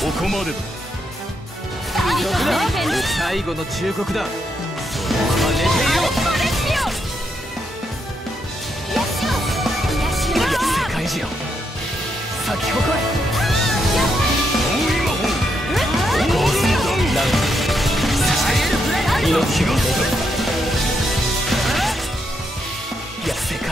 ここまで。だ最後の忠告だ。そのまま寝ていろ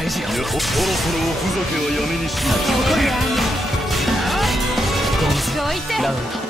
や世界中いやそろそろおふざけはやめにしよ咲き誇れゴーズどいてラウンド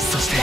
そしてこ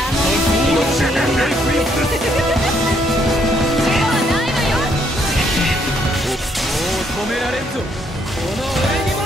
の俺にも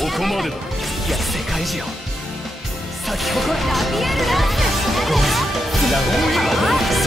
ここまでだ。いや世界中。咲き誇れラビエルダンゴーズラウンドそ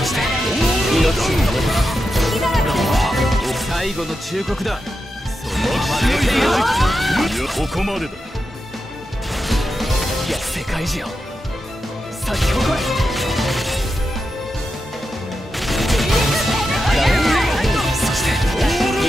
して命を巡る。最後の忠告だそのまま寝ていろここまでだいや世界中咲き誇れそして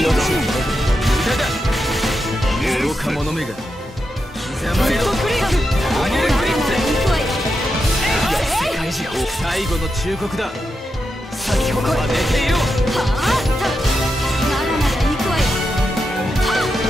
命を巡る無駄だ愚か者めが刻まれろ最後の忠告だ。咲き誇れ寝ていろ。はあ。まだまだ行くわよ。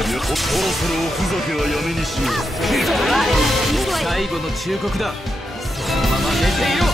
いやそろそろおふざけはやめにしよう。最後の忠告だ。そのまま寝ていろ。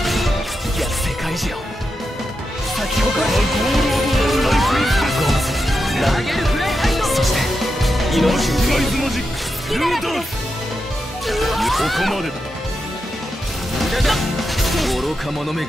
いや世界中咲き誇れゴーズラ投げるフライハイドそして命をライズマジック。スルーダンスここまでだ。無駄だ愚か者めが。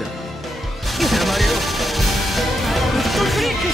れろウッドクリック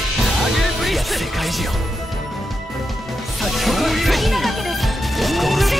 アブリッツ世界中咲き誇れ好きなだけですゴーズ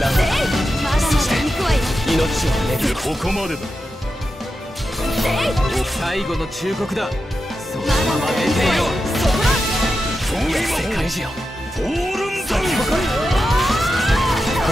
ラウンえいまだまだ行くわよド命を巡る。ここまで。だ最後の忠告だそのまだまままだ寝ていろそこだ世界中ールンダウンゴ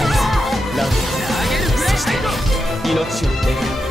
ーズラウンドそして命を巡る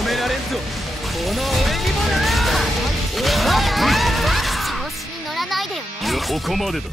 止められんぞ。この俺にもな調子に乗らないでよね。いやここまでだ。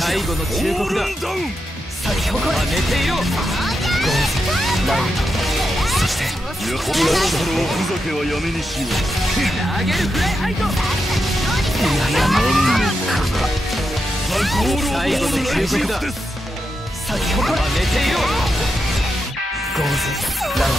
最後のフ忠告だ。ォールンダウン咲き誇れ寝ていろゴーズラウンドそしておふざけはやめにしよう。投げるフライハイドザ・ゴール・オブ・最後の忠告だ。先ほどは寝ていろゴーズラウン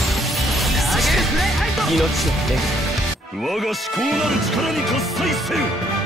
そして命を願う我が思考なる力に喝采せよ。